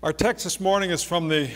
Our text this morning is from the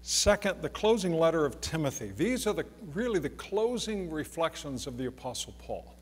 second, the closing letter of Timothy. These are the, really the closing reflections of the Apostle Paul.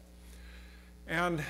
And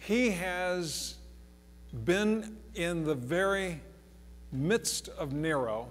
he has been in the very midst of Nero.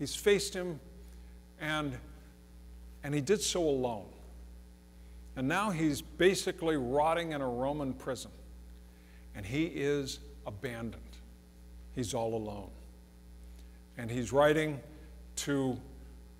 He's faced him, and, and he did so alone. And now he's basically rotting in a Roman prison, and he is abandoned he's all alone. And he's writing to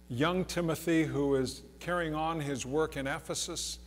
young Timothy, who is carrying on his work in Ephesus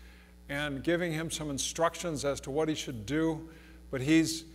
and giving him some instructions as to what he should do. But he's,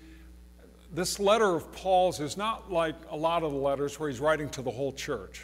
this letter of Paul's is not like a lot of the letters where he's writing to the whole church.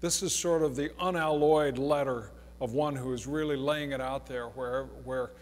This is sort of the unalloyed letter of one who is really laying it out there where, where,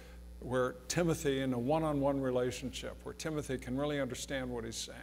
where Timothy, in a one on one relationship, where Timothy can really understand what he's saying.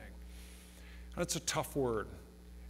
It's a tough word.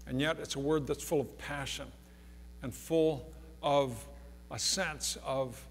And yet it's a word that's full of passion and full of a sense of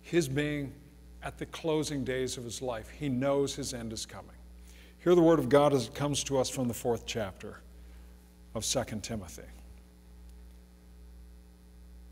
his being at the closing days of his life. He knows his end is coming. Hear the word of God as it comes to us from the fourth chapter of 2 Timothy.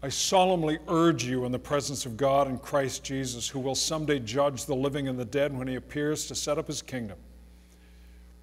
I solemnly urge you in the presence of God and Christ Jesus, who will someday judge the living and the dead when he appears to set up his kingdom.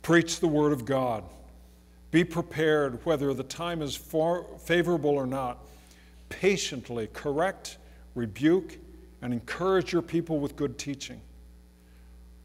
Preach the word of God. Be prepared, whether the time is favorable or not. Patiently correct, rebuke, and encourage your people with good teaching.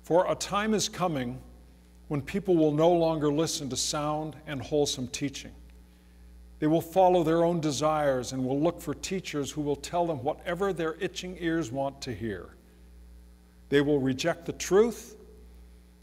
For a time is coming when people will no longer listen to sound and wholesome teaching. They will follow their own desires and will look for teachers who will tell them whatever their itching ears want to hear. They will reject the truth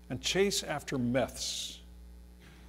and chase after myths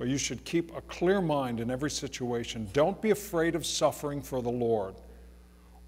but you should keep a clear mind in every situation. Don't be afraid of suffering for the Lord.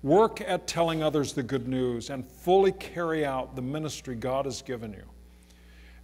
Work at telling others the good news and fully carry out the ministry God has given you.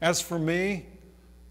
As for me,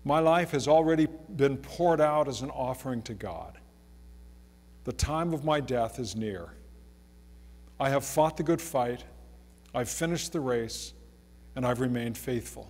my life has already been poured out as an offering to God. The time of my death is near. I have fought the good fight, I've finished the race, and I've remained faithful.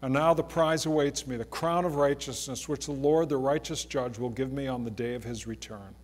And now the prize awaits me, the crown of righteousness, which the Lord, the righteous judge, will give me on the day of his return.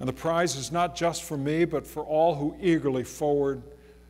And the prize is not just for me, but for all who eagerly forward,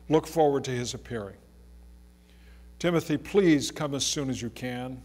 look forward to his appearing. Timothy, please come as soon as you can.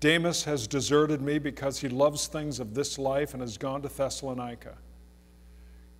Demas has deserted me because he loves things of this life and has gone to Thessalonica.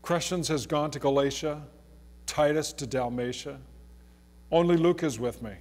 Crescens has gone to Galatia, Titus to Dalmatia. Only Luke is with me.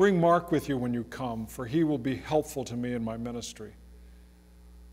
Bring Mark with you when you come, for he will be helpful to me in my ministry.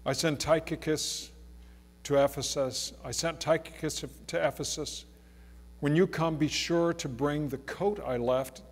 I sent Tychicus to Ephesus. I sent Tychicus to Ephesus. When you come, be sure to bring the coat I left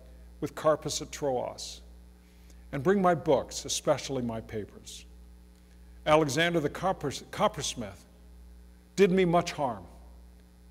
with Carpus at Troas. And bring my books, especially my papers. Alexander the coppersmith did me much harm,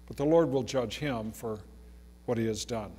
but the Lord will judge him for what he has done.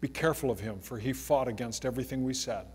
Be careful of him, for he fought against everything we said.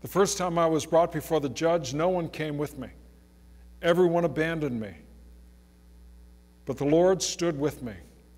The first time I was brought before the judge, no one came with me. Everyone abandoned me. But the Lord stood with me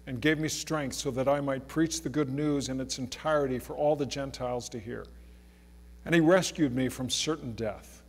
and gave me strength so that I might preach the good news in its entirety for all the Gentiles to hear. And he rescued me from certain death.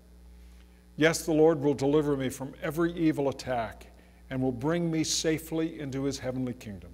Yes, the Lord will deliver me from every evil attack and will bring me safely into his heavenly kingdom.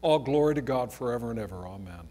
All glory to God forever and ever. Amen.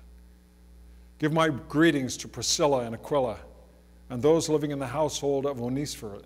Give my greetings to Priscilla and Aquila and those living in the household of Onesiphorus.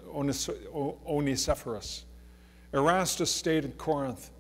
Erastus stayed in Corinth,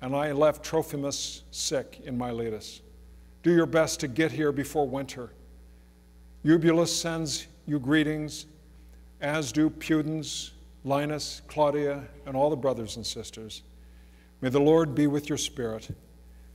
and I left Trophimus sick in Miletus. Do your best to get here before winter. Eubulus sends you greetings, as do Pudens, Linus, Claudia, and all the brothers and sisters. May the Lord be with your spirit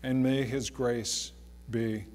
and may his grace be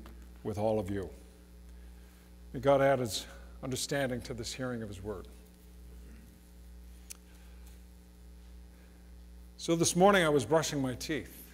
with all of you. May God add his understanding to this hearing of his word. So this morning I was brushing my teeth.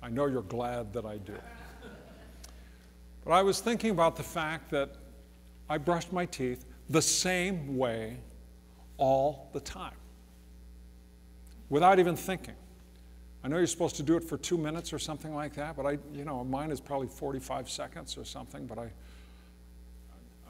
I know you're glad that I do. But I was thinking about the fact that I brushed my teeth the same way all the time without even thinking. I know you're supposed to do it for two minutes or something like that, but I, you know, mine is probably 45 seconds or something, but I,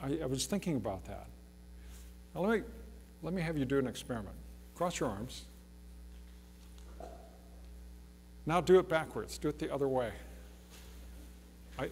I, I was thinking about that. Now, let me, let me have you do an experiment. Cross your arms. Now do it backwards, do it the other way. I,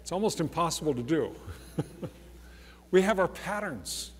it's almost impossible to do. we have our patterns,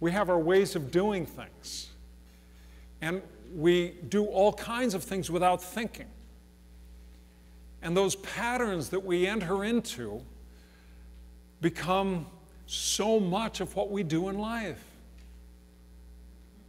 we have our ways of doing things, and we do all kinds of things without thinking. And those patterns that we enter into become so much of what we do in life.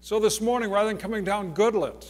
So this morning, rather than coming down Goodlette,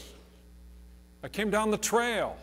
I came down the trail.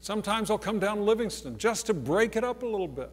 Sometimes I'll come down Livingston just to break it up a little bit.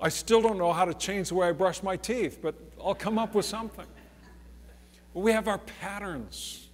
I still don't know how to change the way I brush my teeth, but I'll come up with something. We have our patterns.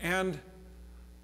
And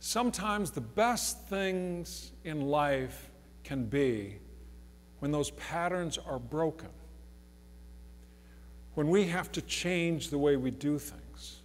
sometimes the best things in life can be when those patterns are broken, when we have to change the way we do things.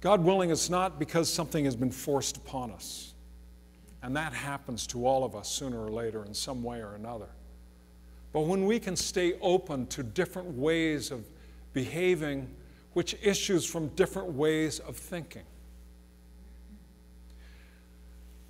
God willing, it's not because something has been forced upon us. And that happens to all of us sooner or later in some way or another. But when we can stay open to different ways of behaving, which issues from different ways of thinking.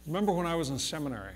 Remember when I was in seminary?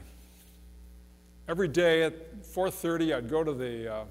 Every day at 4:30, I'd go to the uh,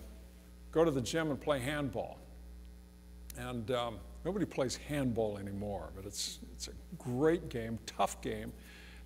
go to the gym and play handball. And um, Nobody plays handball anymore, but it's, it's a great game, tough game.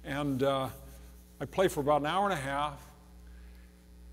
And uh, I play for about an hour and a half.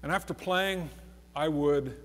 And after playing, I would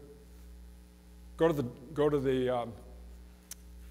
go to the, go to the, um,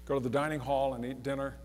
go to the dining hall and eat dinner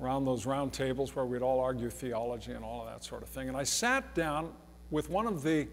around those round tables where we'd all argue theology and all of that sort of thing. And I sat down with one of the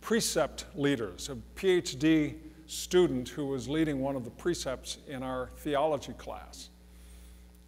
precept leaders, a PhD student who was leading one of the precepts in our theology class.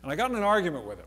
And I got in an argument with him.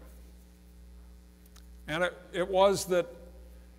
And it, it was that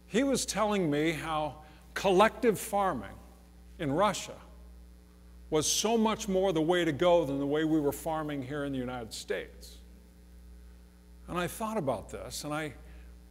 he was telling me how collective farming in Russia was so much more the way to go than the way we were farming here in the United States. And I thought about this, and I,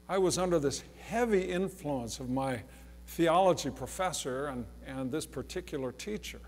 I was under this heavy influence of my theology professor and, and this particular teacher.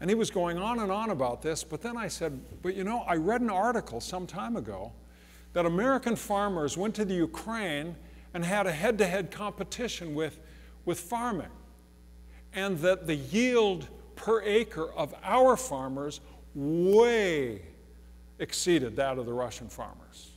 And he was going on and on about this, but then I said, But you know, I read an article some time ago that American farmers went to the Ukraine and had a head to head competition with, with farming, and that the yield per acre of our farmers way exceeded that of the Russian farmers.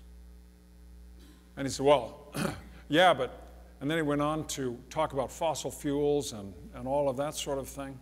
And he said, Well, yeah, but, and then he went on to talk about fossil fuels and, and all of that sort of thing.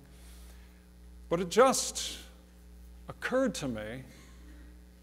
But it just occurred to me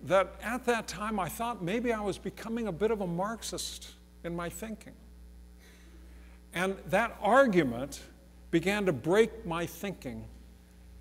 that at that time I thought maybe I was becoming a bit of a Marxist in my thinking. And that argument began to break my thinking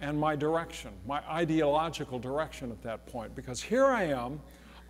and my direction, my ideological direction at that point. Because here I am,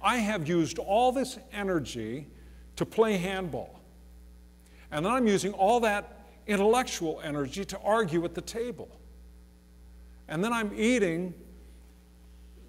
I have used all this energy to play handball. And then I'm using all that intellectual energy to argue at the table. And then I'm eating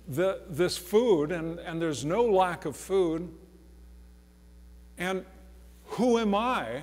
the, this food, and, and there's no lack of food. And who am I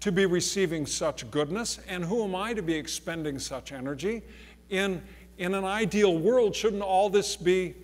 to be receiving such goodness? And who am I to be expending such energy? In, in an ideal world, shouldn't all this be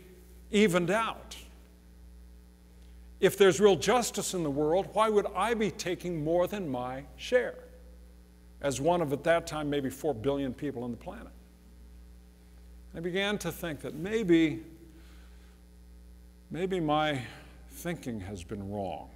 evened out? If there's real justice in the world, why would I be taking more than my share? As one of, at that time, maybe 4 billion people on the planet. I began to think that maybe, maybe my thinking has been wrong.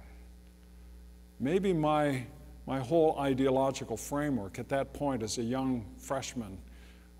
Maybe my, my whole ideological framework at that point as a young freshman,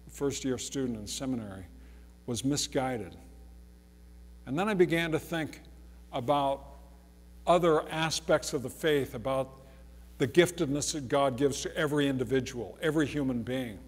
first year student in seminary, was misguided. And then I began to think about other aspects of the faith, about the giftedness that God gives to every individual, every human being,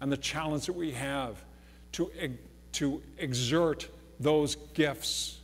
and the challenge that we have to, to exert those gifts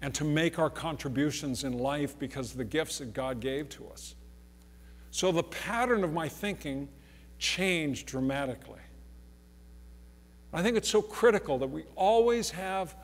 and to make our contributions in life because of the gifts that God gave to us. So the pattern of my thinking changed dramatically. I think it's so critical that we always have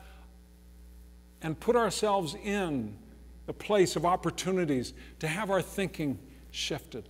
and put ourselves in the place of opportunities to have our thinking shifted,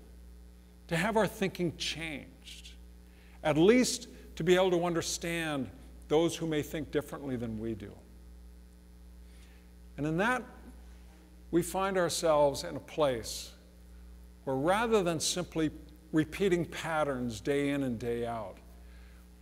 to have our thinking changed. At least to be able to understand those who may think differently than we do. And in that, we find ourselves in a place where rather than simply repeating patterns day in and day out,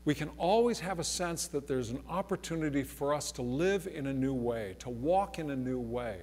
we can always have a sense that there's an opportunity for us to live in a new way, to walk in a new way,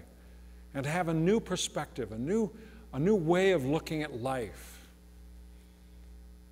and to have a new perspective, a new, a new way of looking at life.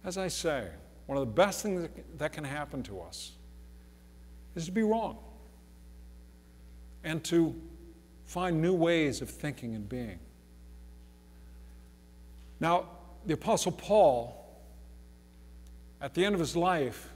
As I say, one of the best things that can happen to us is to be wrong and to find new ways of thinking and being. Now, the Apostle Paul, at the end of his life,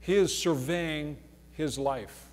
he is surveying his life.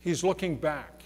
He's looking back.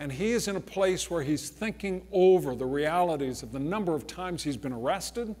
And he is in a place where he's thinking over the realities of the number of times he's been arrested,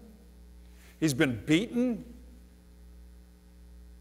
he's been beaten,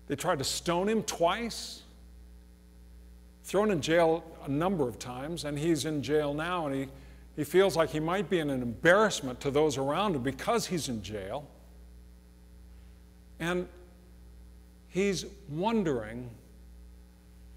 they tried to stone him twice, thrown in jail a number of times, and he's in jail now, and he, he feels like he might be an embarrassment to those around him because he's in jail. And he's wondering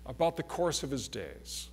about the course of his days,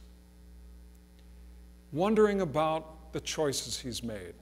wondering about the choices he's made.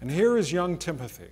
And here is young Timothy.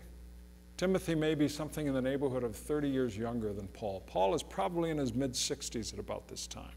Timothy may be something in the neighborhood of 30 years younger than Paul. Paul is probably in his mid 60s at about this time.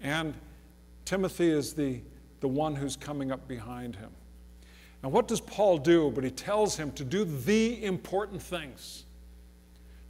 And Timothy is the, the one who's coming up behind him. Now, what does Paul do? But he tells him to do the important things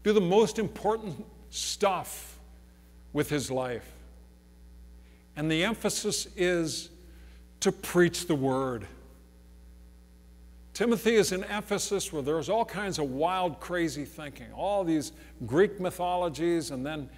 do the most important stuff with his life. And the emphasis is to preach the word. Timothy is in Ephesus where there's all kinds of wild, crazy thinking, all these Greek mythologies, and then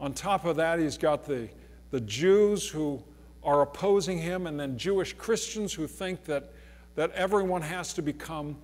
on top of that, he's got the, the Jews who are opposing him, and then Jewish Christians who think that, that everyone has to become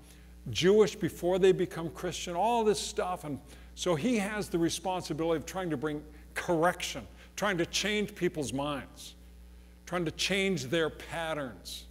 Jewish before they become Christian, all this stuff. And so he has the responsibility of trying to bring correction, trying to change people's minds, trying to change their patterns,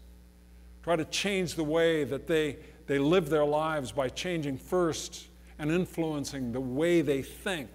try to change the way that they, they live their lives by changing first and influencing the way they think.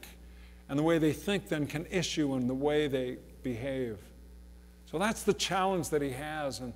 And the way they think then can issue in the way they behave. So that's the challenge that he has. And,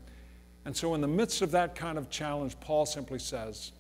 and so, in the midst of that kind of challenge, Paul simply says,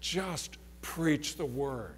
just preach the word.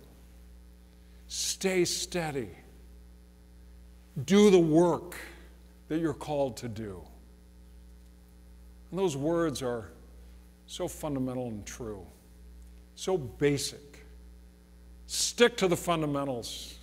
Stay steady. Do the work that you're called to do. And those words are so fundamental and true, so basic. Stick to the fundamentals.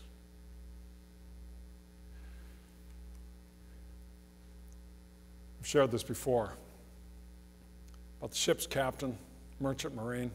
Shared this before about the ship's captain, merchant marine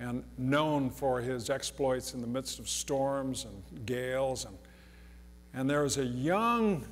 and known for his exploits in the midst of storms and gales. And, and there was a young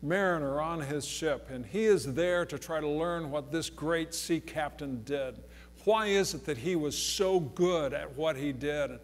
mariner on his ship, and he is there to try to learn what this great sea captain did. Why is it that he was so good at what he did? And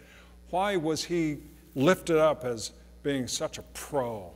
why was he lifted up as being such a pro?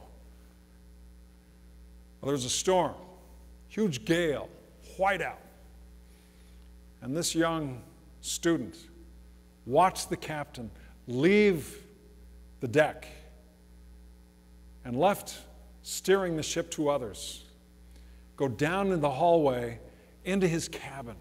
Well, there's a storm, huge gale, whiteout. And this young student watched the captain leave the deck and left steering the ship to others, go down in the hallway into his cabin.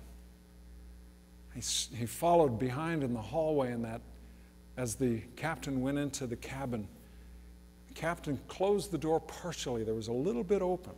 He, he followed behind in the hallway and that as the captain went into the cabin. Captain closed the door partially. There was a little bit open.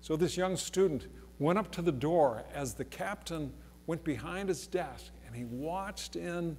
So this young student went up to the door as the captain went behind his desk and he watched in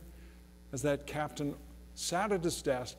as that captain sat at his desk,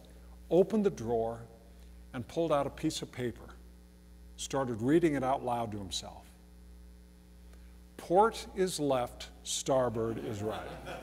opened the drawer, and pulled out a piece of paper, started reading it out loud to himself. Port is left, starboard is right.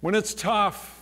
when it's tough,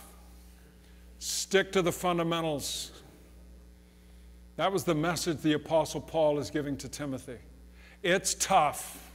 stick to the fundamentals. That was the message the Apostle Paul is giving to Timothy. It's tough.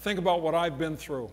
Think about what I've been through.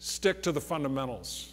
Stick to the fundamentals.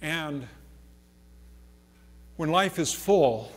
And when life is full,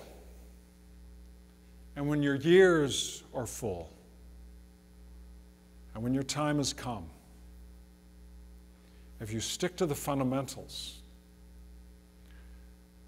and when your years are full, And when your time has come, if you stick to the fundamentals,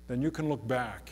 then you can look back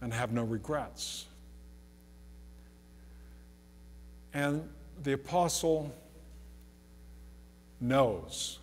and have no regrets. And the apostle knows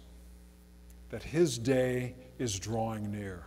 that his day is drawing near.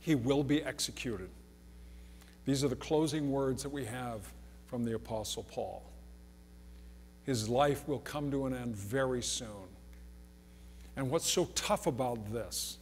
He will be executed. These are the closing words that we have from the apostle Paul. His life will come to an end very soon. And what's so tough about this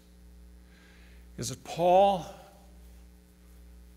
is that Paul,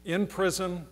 in prison,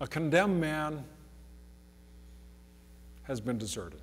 a condemned man, has been deserted.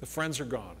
The friends are gone.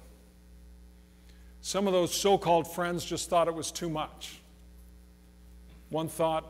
Some of those so called friends just thought it was too much. One thought,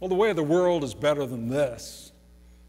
well, the way of the world is better than this.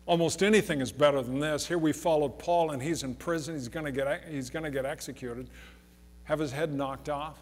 Almost anything is better than this. Here we followed Paul, and he's in prison. He's going to get, he's going to get executed, have his head knocked off.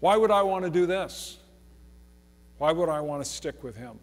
Why would I want to do this? Why would I want to stick with him?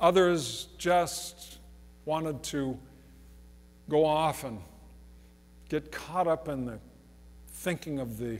Others just wanted to go off and get caught up in the thinking of the,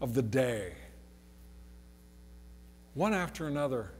of the day. One after another.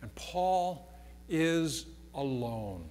And Paul is alone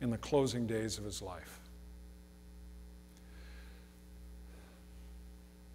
in the closing days of his life.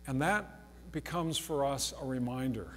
And that becomes for us a reminder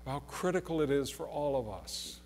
of how critical it is for all of us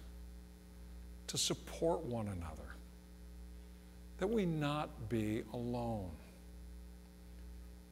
to support one another, that we not be alone.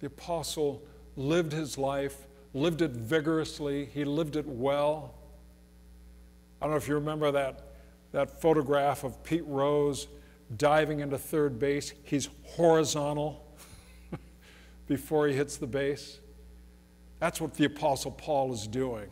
The apostle lived his life, lived it vigorously, he lived it well. I don't know if you remember that that photograph of Pete Rose diving into third base. He's horizontal before he hits the base. That's what the Apostle Paul is doing.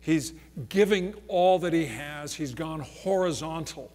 He's giving all that he has, he's gone horizontal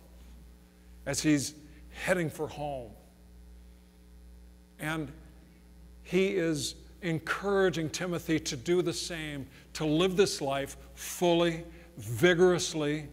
as he's heading for home. And he is encouraging Timothy to do the same, to live this life fully, vigorously,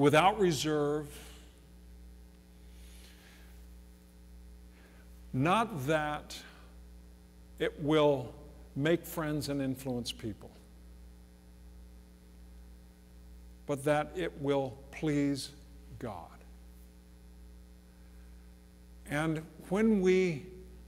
without reserve. Not that it will make friends and influence people, but that it will please God. And when we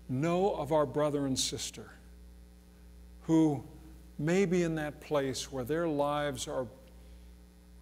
know of our brother and sister who may be in that place where their lives are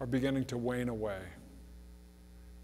are beginning to wane away.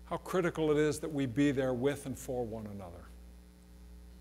How critical it is that we be there with and for one another.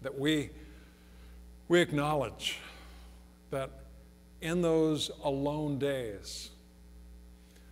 That we, we acknowledge that in those alone days,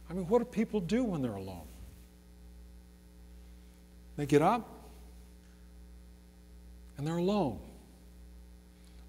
I mean, what do people do when they're alone? They get up and they're alone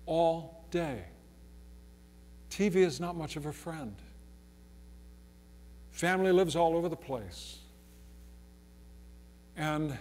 all day. TV is not much of a friend. Family lives all over the place. And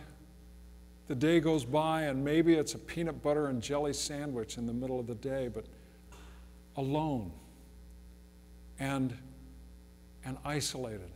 the day goes by, and maybe it's a peanut butter and jelly sandwich in the middle of the day, but alone and, and isolated.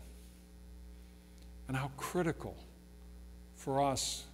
And how critical for us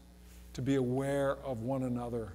to be aware of one another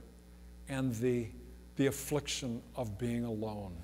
and the, the affliction of being alone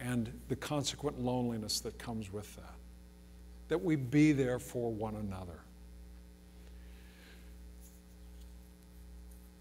and the consequent loneliness that comes with that that we be there for one another.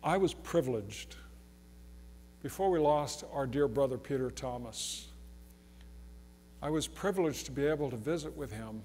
I was privileged before we lost our dear brother Peter Thomas. I was privileged to be able to visit with him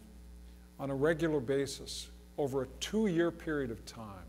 on a regular basis over a two year period of time.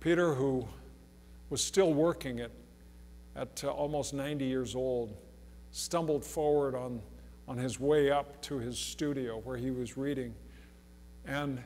Peter, who was still working at, at uh, almost 90 years old, stumbled forward on on his way up to his studio where he was reading. And,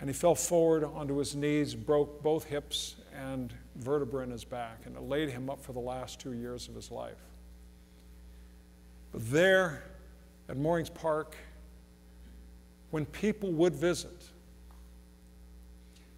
and he fell forward onto his knees, broke both hips and vertebra in his back, and it laid him up for the last two years of his life. But there at Moorings Park, when people would visit,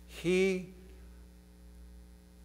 he,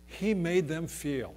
he made them feel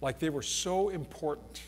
like they were so important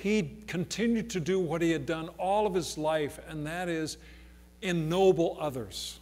he continued to do what he had done all of his life, and that is ennoble others.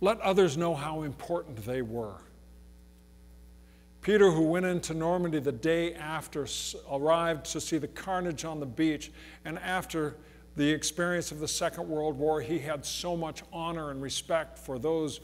Let others know how important they were. Peter, who went into Normandy the day after, arrived to see the carnage on the beach, and after the experience of the Second World War, he had so much honor and respect for those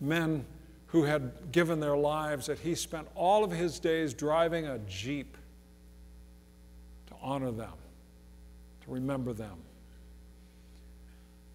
men who had given their lives that he spent all of his days driving a Jeep honor them, to remember them.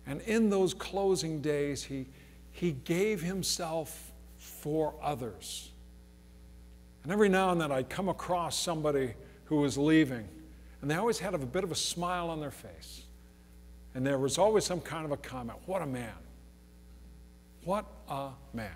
And in those closing days, he, he gave himself for others. And every now and then I'd come across somebody who was leaving, and they always had a bit of a smile on their face. And there was always some kind of a comment What a man! What a man.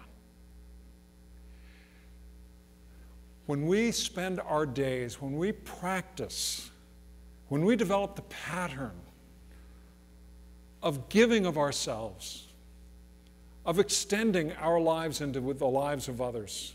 When we spend our days, when we practice, when we develop the pattern of giving of ourselves, of extending our lives into the lives of others,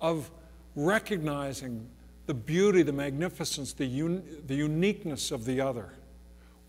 of recognizing the beauty, the magnificence, the, un- the uniqueness of the other.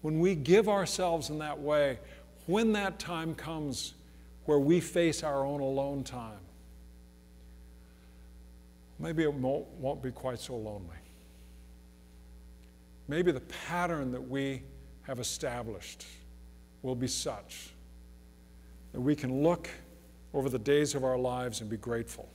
When we give ourselves in that way, when that time comes where we face our own alone time, maybe it won't, won't be quite so lonely. Maybe the pattern that we have established will be such that we can look over the days of our lives and be grateful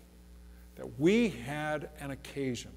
that we had an occasion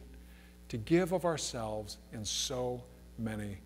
to give of ourselves in so many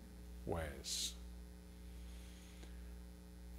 ways.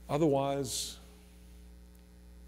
Otherwise,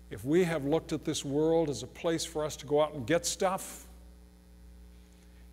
if we have looked at this world as a place for us to go out and get stuff,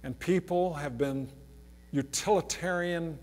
and people have been utilitarian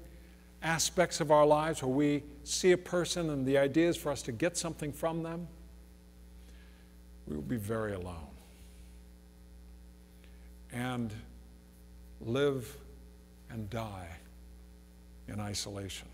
aspects of our lives where we see a person and the idea is for us to get something from them, we will be very alone. And live and die in isolation.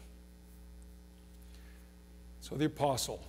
So the apostle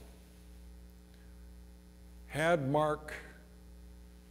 had Mark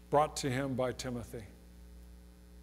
brought to him by Timothy.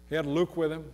He had Luke with him.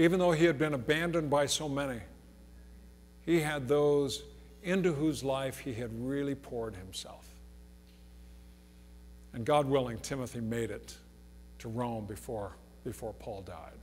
Even though he had been abandoned by so many, he had those into whose life he had really poured himself. And God willing, Timothy made it to Rome before, before Paul died.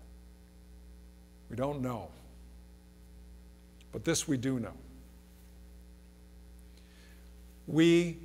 We don't know. But this we do know. We,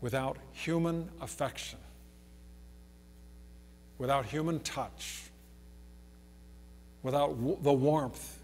without human affection, without human touch, without w- the warmth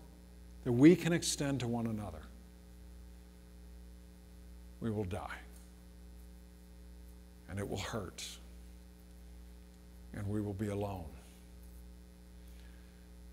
that we can extend to one another, we will die. And it will hurt. And we will be alone.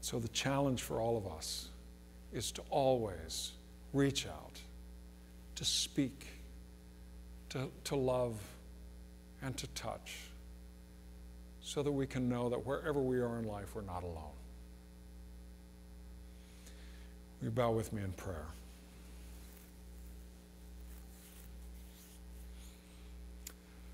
So, the challenge for all of us is to always reach out, to speak, to, to love, and to touch, so that we can know that wherever we are in life, we're not alone. Will you bow with me in prayer?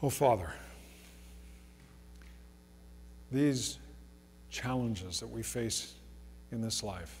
Oh, Father, these challenges that we face in this life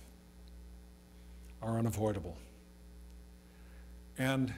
are unavoidable. And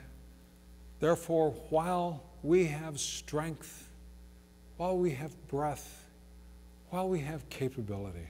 therefore, while we have strength, while we have breath, while we have capability,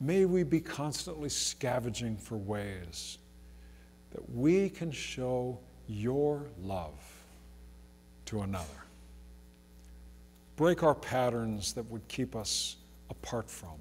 May we be constantly scavenging for ways that we can show your love to another. Break our patterns that would keep us apart from,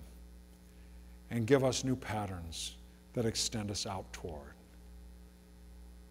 and give us new patterns that extend us out toward.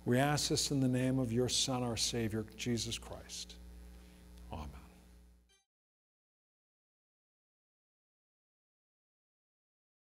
We ask this in the name of your Son, our Savior, Jesus Christ.